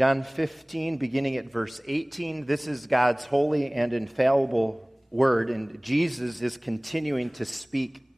John 15, beginning at verse 18. This is God's holy and infallible word, and Jesus is continuing to speak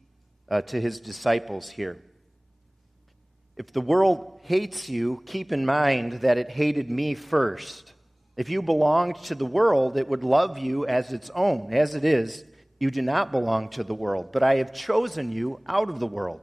uh, to his disciples here. If the world hates you, keep in mind that it hated me first. If you belonged to the world, it would love you as its own. As it is, you do not belong to the world, but I have chosen you out of the world.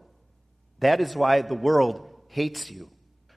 That is why the world hates you.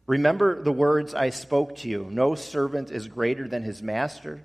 Remember the words I spoke to you No servant is greater than his master.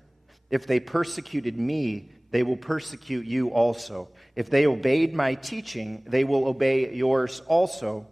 If they persecuted me, they will persecute you also. If they obeyed my teaching, they will obey yours also.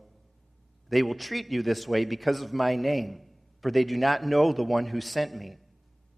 They will treat you this way because of my name, for they do not know the one who sent me.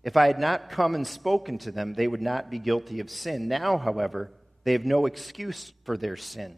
If I had not come and spoken to them, they would not be guilty of sin. Now, however, they have no excuse for their sin.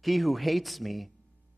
He who hates me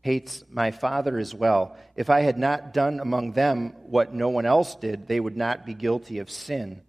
hates my Father as well. If I had not done among them what no one else did, they would not be guilty of sin.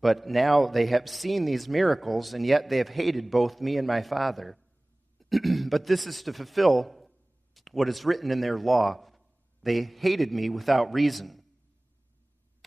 But now they have seen these miracles, and yet they have hated both me and my Father. but this is to fulfill what is written in their law. They hated me without reason.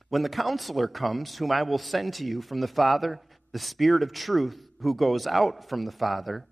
When the counselor comes, whom I will send to you from the Father, the Spirit of truth, who goes out from the Father,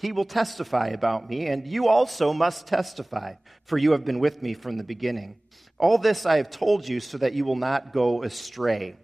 he will testify about me, and you also must testify, for you have been with me from the beginning. All this I have told you so that you will not go astray.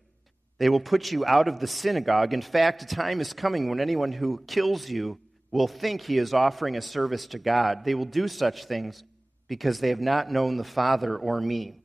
They will put you out of the synagogue. In fact, a time is coming when anyone who kills you will think he is offering a service to God. They will do such things because they have not known the Father or me.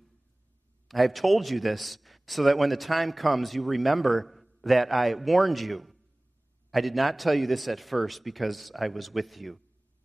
I have told you this so that when the time comes, you remember that I warned you. I did not tell you this at first because I was with you.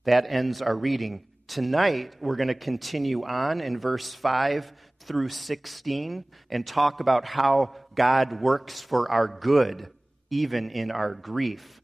That ends our reading. Tonight, we're going to continue on in verse 5 through 16 and talk about how God works for our good, even in our grief.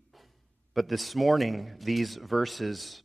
But this morning, these verses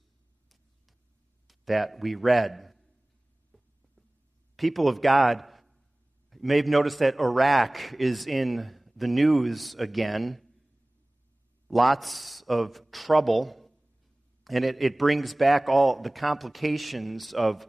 that we read, people of God, you may have noticed that Iraq is in the news again lots of trouble, and it, it brings back all the complications of,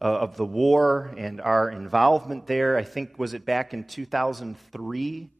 uh, of the war and our involvement there. I think, was it back in 2003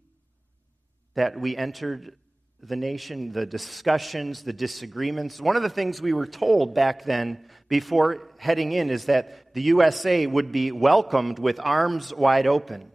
that we entered the nation, the discussions, the disagreements. One of the things we were told back then before heading in is that the USA would be welcomed with arms wide open.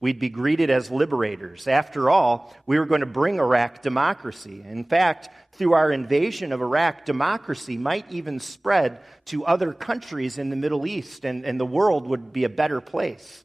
We'd be greeted as liberators. After all, we were going to bring Iraq democracy. In fact, through our invasion of Iraq, democracy might even spread to other countries in the Middle East, and, and the world would be a better place.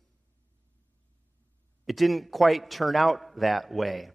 It didn't quite turn out that way.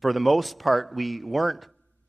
For the most part, we weren't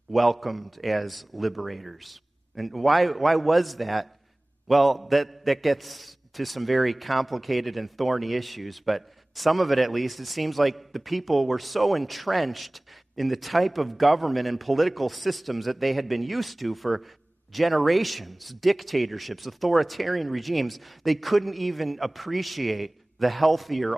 welcomed as liberators. And why, why was that? Well, that, that gets to some very complicated and thorny issues, but some of it at least, it seems like the people were so entrenched in the type of government and political systems that they had been used to for generations dictatorships, authoritarian regimes they couldn't even appreciate the healthier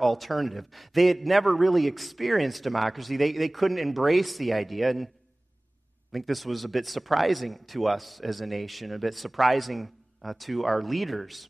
alternative. They had never really experienced democracy, they, they couldn't embrace the idea. And I think this was a bit surprising to us as a nation, a bit surprising uh, to our leaders.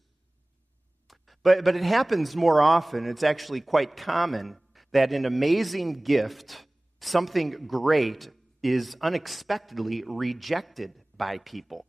But, but it happens more often, it's actually quite common, that an amazing gift, something great, is unexpectedly rejected by people.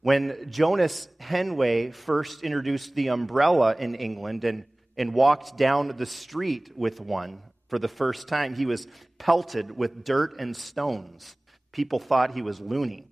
When Jonas Hanway first introduced the umbrella in England and, and walked down the street with one for the first time, he was pelted with dirt and stones. People thought he was loony.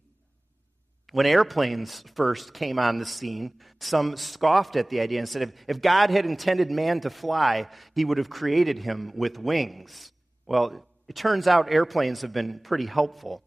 When airplanes first came on the scene, some scoffed at the idea and said if, if God had intended man to fly, he would have created him with wings. Well, it turns out airplanes have been pretty helpful.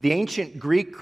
The ancient Greek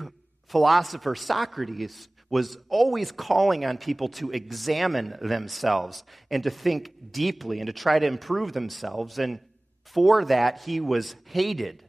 philosopher Socrates was always calling on people to examine themselves and to think deeply and to try to improve themselves. And for that, he was hated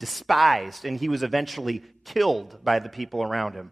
despised, and he was eventually killed by the people around him.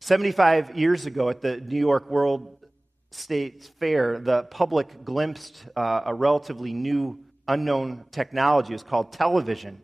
75 years ago at the New York World State Fair, the public glimpsed uh, a relatively new, unknown technology. It was called television.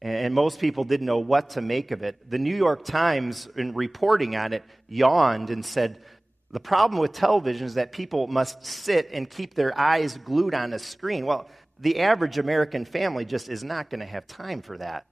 And most people didn't know what to make of it. The New York Times, in reporting on it, yawned and said, The problem with television is that people must sit and keep their eyes glued on a screen. Well, the average American family just is not going to have time for that.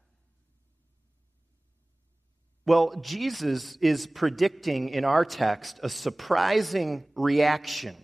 Well, Jesus is predicting in our text a surprising reaction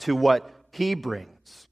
to what he brings.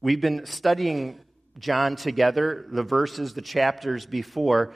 We've been studying John together, the verses, the chapters before.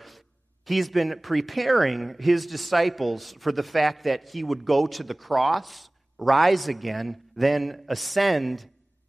He's been preparing his disciples for the fact that he would go to the cross, rise again, then ascend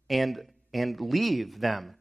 and, and leave them.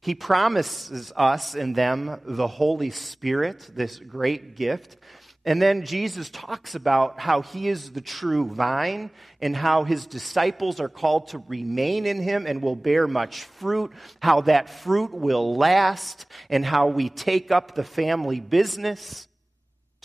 He promises us and them the Holy Spirit, this great gift. And then Jesus talks about how he is the true vine and how his disciples are called to remain in him and will bear much fruit, how that fruit will last, and how we take up the family business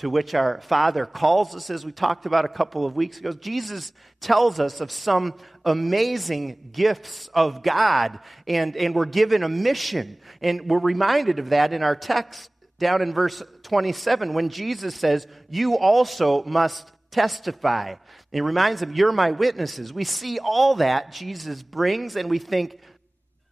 to which our Father calls us, as we talked about a couple of weeks ago. Jesus tells us of some amazing gifts of God, and, and we're given a mission. And we're reminded of that in our text down in verse 27 when Jesus says, You also must testify. He reminds them, You're my witnesses. We see all that Jesus brings, and we think,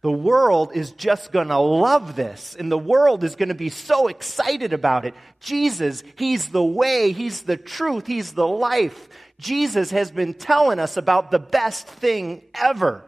the world is just going to love this, and the world is going to be so excited about it. Jesus, He's the way, He's the truth, He's the life. Jesus has been telling us about the best thing ever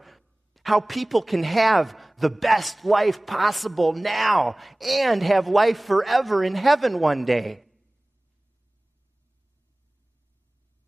how people can have the best life possible now and have life forever in heaven one day.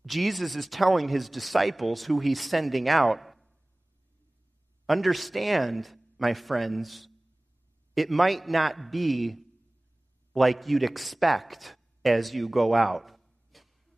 Jesus is telling his disciples, who he's sending out, understand, my friends, it might not be like you'd expect as you go out.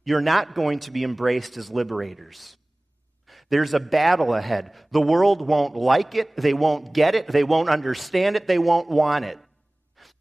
You're not going to be embraced as liberators. There's a battle ahead. The world won't like it, they won't get it, they won't understand it, they won't want it.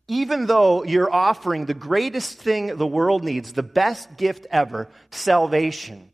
Even though you're offering the greatest thing the world needs, the best gift ever, salvation,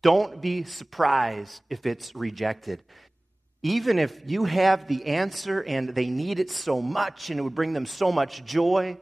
don't be surprised if it's rejected. Even if you have the answer and they need it so much and it would bring them so much joy,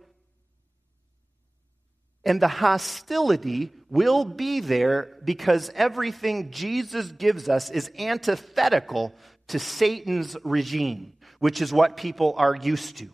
and the hostility will be there because everything Jesus gives us is antithetical to Satan's regime, which is what people are used to.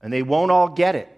And they won't all get it.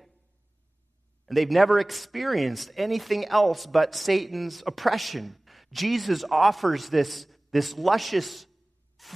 And they've never experienced anything else but Satan's oppression. Jesus offers this, this luscious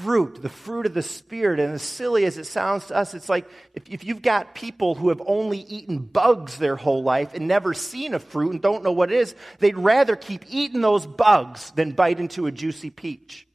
fruit, the fruit of the Spirit. And as silly as it sounds to us, it's like if, if you've got people who have only eaten bugs their whole life and never seen a fruit and don't know what it is, they'd rather keep eating those bugs than bite into a juicy peach.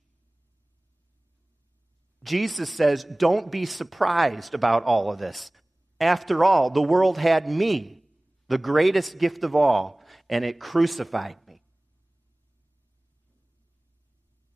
Jesus says, Don't be surprised about all of this. After all, the world had me, the greatest gift of all, and it crucified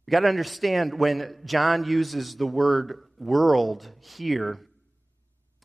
You got to understand when John uses the word world here,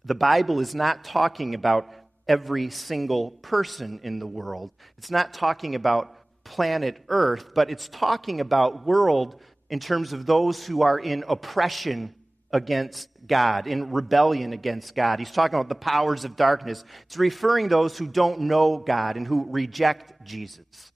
the Bible is not talking about every single person in the world. It's not talking about planet Earth, but it's talking about world in terms of those who are in oppression against God, in rebellion against God. He's talking about the powers of darkness. It's referring those who don't know God and who reject Jesus.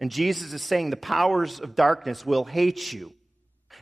And Jesus is saying the powers of darkness will hate you.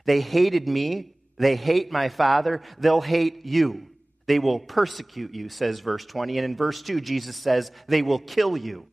They hated me. They hate my Father. They'll hate you. They will persecute you, says verse 20. And in verse 2, Jesus says, they will kill you.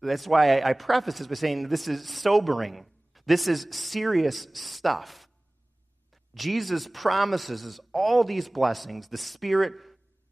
That's why I, preface this by saying this is sobering. This is serious stuff. Jesus promises us all these blessings the Spirit,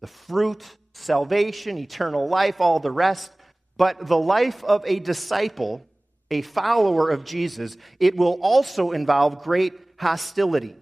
the fruit, salvation, eternal life, all the rest. But the life of a disciple, a follower of Jesus, it will also involve great hostility.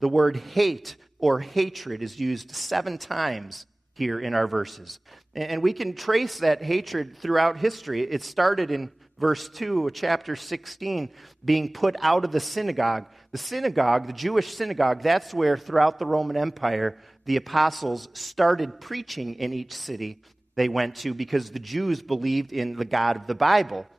The word hate or hatred is used seven times here in our verses. And we can trace that hatred throughout history. It started in verse 2 of chapter 16, being put out of the synagogue. The synagogue, the Jewish synagogue, that's where throughout the Roman Empire the apostles started preaching in each city they went to because the Jews believed in the God of the Bible.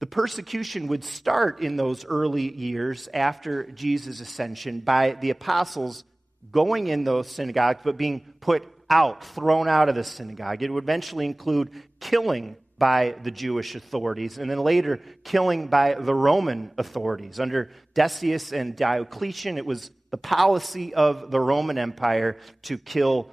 The persecution would start in those early years after Jesus' ascension by the apostles going in those synagogues, but being put out, thrown out of the synagogue. It would eventually include killing by the Jewish authorities, and then later killing by the Roman authorities. Under Decius and Diocletian, it was the policy of the Roman Empire to kill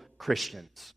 Christians.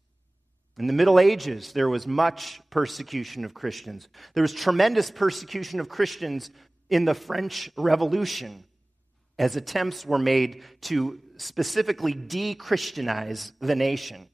In the Middle Ages, there was much persecution of Christians. There was tremendous persecution of Christians in the French Revolution as attempts were made to specifically de Christianize the nation.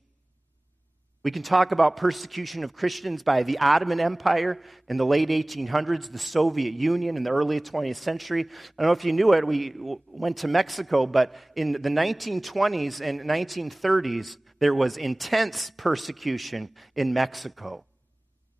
We can talk about persecution of Christians by the Ottoman Empire in the late 1800s, the Soviet Union in the early 20th century. I don't know if you knew it, we went to Mexico, but in the 1920s and 1930s, there was intense persecution in Mexico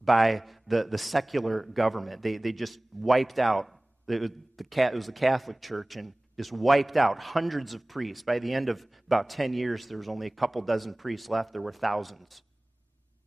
by the, the secular government. They, they just wiped out, the, the, it was the Catholic Church, and just wiped out hundreds of priests. By the end of about 10 years, there was only a couple dozen priests left. There were thousands.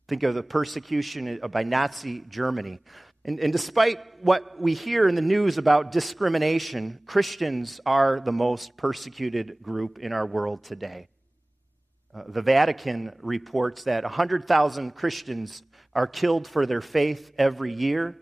Think of the persecution by Nazi Germany. And, and, despite what we hear in the news about discrimination, Christians are the most persecuted group in our world today. Uh, the Vatican reports that 100,000 Christians are killed for their faith every year.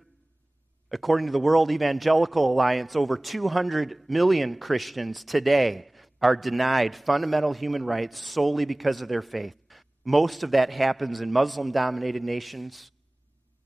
According to the World Evangelical Alliance, over 200 million Christians today are denied fundamental human rights solely because of their faith. Most of that happens in Muslim dominated nations.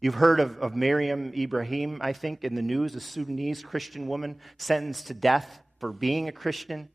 You've heard of, of Meriam Ibrahim, I think, in the news, a Sudanese Christian woman sentenced to death for being a Christian.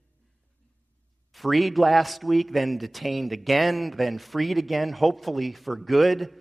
Freed last week, then detained again, then freed again, hopefully for good.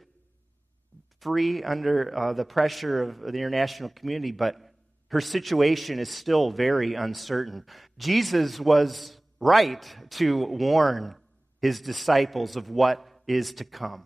Free under uh, the pressure of the international community, but her situation is still very uncertain. Jesus was right to warn his disciples of what is to come.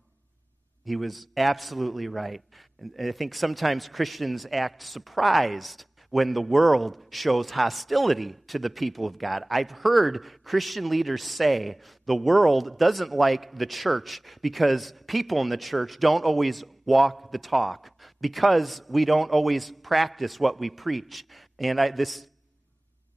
He was absolutely right. And I think sometimes Christians act surprised when the world shows hostility to the people of God. I've heard Christian leaders say the world doesn't like the church because people in the church don't always walk the talk, because we don't always practice what we preach. And I, this,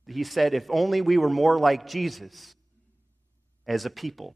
he said, if only we were more like Jesus, as a people.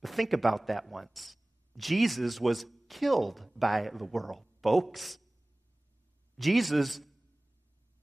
But think about that once. Jesus was killed by the world, folks. Jesus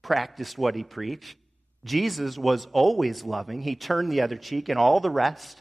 practiced what he preached. Jesus was always loving. He turned the other cheek and all the rest.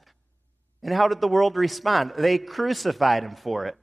And how did the world respond? They crucified him for it.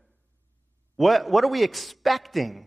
What, what are we expecting?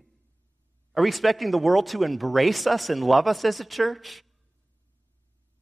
Are we expecting the world to embrace us and love us as a church?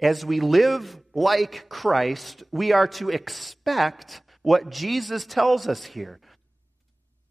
as we live like Christ, we are to expect what Jesus tells us here.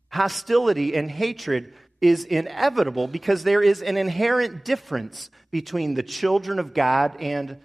Hostility and hatred is inevitable because there is an inherent difference between the children of God and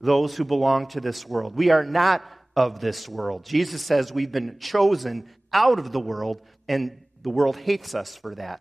those who belong to this world. We are not of this world. Jesus says we've been chosen out of the world, and the world hates us for that.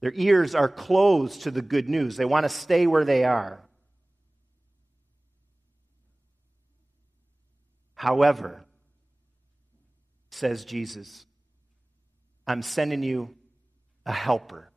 Their ears are closed to the good news. They want to stay where they are. However, says Jesus, I'm sending you a helper.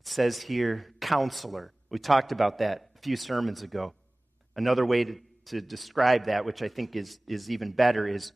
It says here, counselor. We talked about that a few sermons ago. Another way to, to describe that, which I think is, is even better, is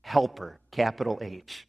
helper, capital H.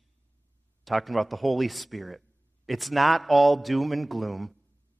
Talking about the Holy Spirit. It's not all doom and gloom.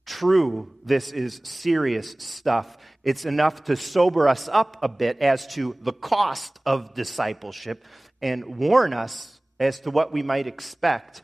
True, this is serious stuff. It's enough to sober us up a bit as to the cost of discipleship and warn us as to what we might expect.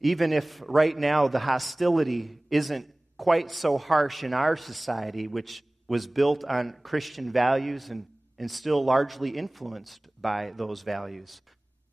Even if right now the hostility isn't quite so harsh in our society, which was built on Christian values and, and still largely influenced by those values.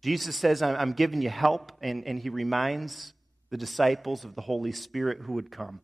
Jesus says, I'm, giving you help, and, and he reminds the disciples of the Holy Spirit who would come.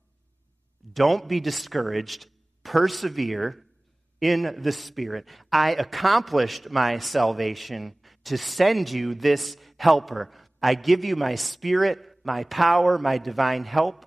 Don't be discouraged. Persevere in the Spirit. I accomplished my salvation to send you this helper. I give you my Spirit, my power, my divine help.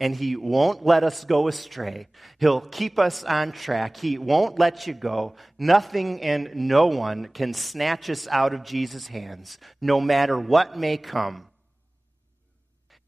And he won't let us go astray. He'll keep us on track. He won't let you go. Nothing and no one can snatch us out of Jesus' hands, no matter what may come.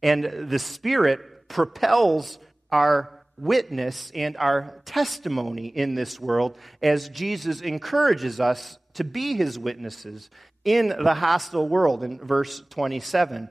And the Spirit propels our witness and our testimony in this world as Jesus encourages us to be his witnesses in the hostile world in verse 27.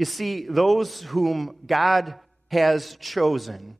You see, those whom God has chosen,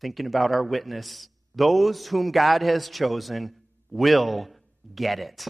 thinking about our witness, those whom God has chosen will get it.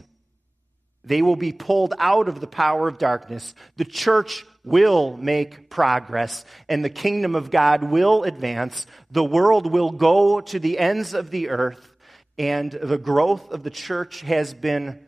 They will be pulled out of the power of darkness. The church will make progress, and the kingdom of God will advance. The world will go to the ends of the earth, and the growth of the church has been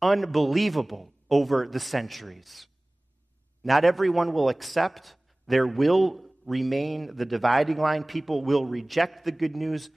unbelievable over the centuries. Not everyone will accept. There will remain the dividing line. People will reject the good news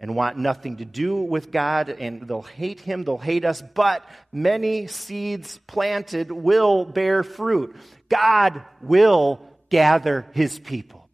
and want nothing to do with God, and they'll hate Him, they'll hate us, but many seeds planted will bear fruit. God will gather His people.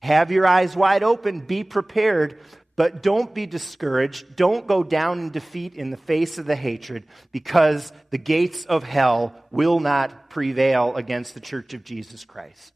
Have your eyes wide open, be prepared, but don't be discouraged. Don't go down in defeat in the face of the hatred, because the gates of hell will not prevail against the church of Jesus Christ.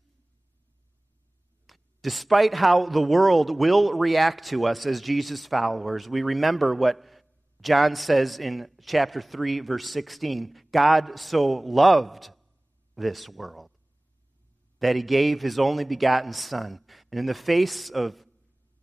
Despite how the world will react to us as Jesus' followers, we remember what John says in chapter 3, verse 16 God so loved this world that he gave his only begotten Son. And in the face of,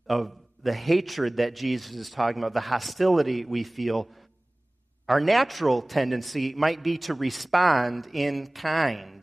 of the hatred that Jesus is talking about, the hostility we feel, our natural tendency might be to respond in kind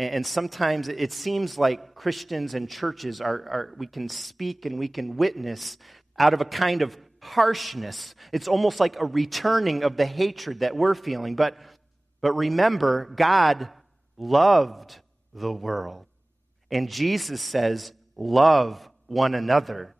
and sometimes it seems like Christians and churches are, are, we can speak and we can witness out of a kind of harshness. It's almost like a returning of the hatred that we're feeling. But, but remember, God loved the world. And Jesus says, love one another.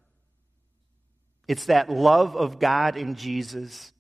It's that love of God in Jesus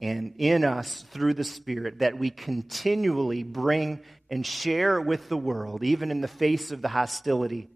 and in us through the Spirit that we continually bring and share with the world, even in the face of the hostility.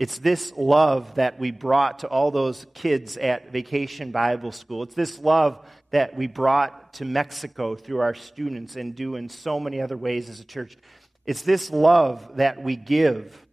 It's this love that we brought to all those kids at Vacation Bible School. It's this love that we brought to Mexico through our students and do in so many other ways as a church. It's this love that we give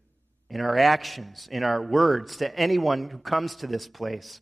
in our actions, in our words, to anyone who comes to this place.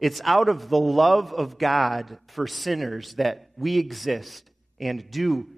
It's out of the love of God for sinners that we exist and do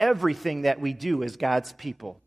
everything that we do as God's people.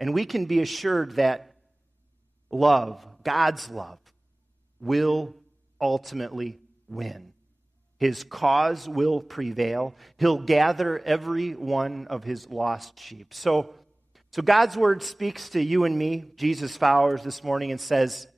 And we can be assured that love, God's love, will ultimately win. His cause will prevail. He'll gather every one of his lost sheep. So, so God's word speaks to you and me, Jesus' followers, this morning and says,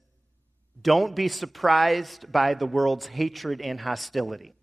don't be surprised by the world's hatred and hostility.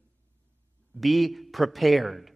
Be prepared.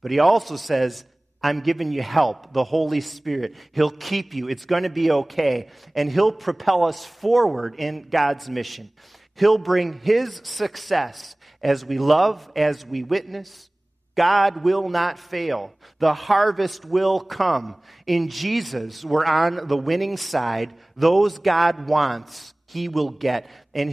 But he also says, I'm giving you help, the Holy Spirit. He'll keep you. It's going to be okay. And He'll propel us forward in God's mission. He'll bring His success as we love, as we witness. God will not fail. The harvest will come. In Jesus, we're on the winning side. Those God wants, He will get. And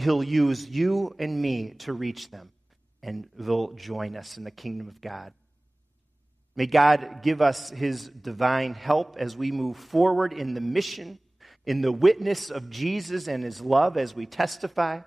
He'll use you and me to reach them. And they'll join us in the kingdom of God. May God give us his divine help as we move forward in the mission, in the witness of Jesus and his love as we testify.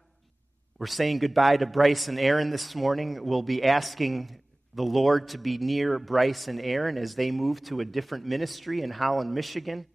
We're saying goodbye to Bryce and Aaron this morning. We'll be asking the Lord to be near Bryce and Aaron as they move to a different ministry in Holland, Michigan.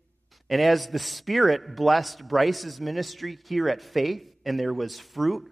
And as the Spirit blessed Bryce's ministry here at Faith, and there was fruit,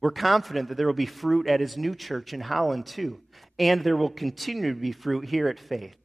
we're confident that there will be fruit at his new church in Holland too. And there will continue to be fruit here at Faith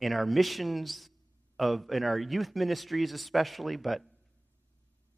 in our missions, of, in our youth ministries especially, but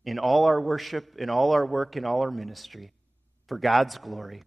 in all our worship, in all our work, in all our ministry. For God's glory,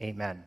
amen.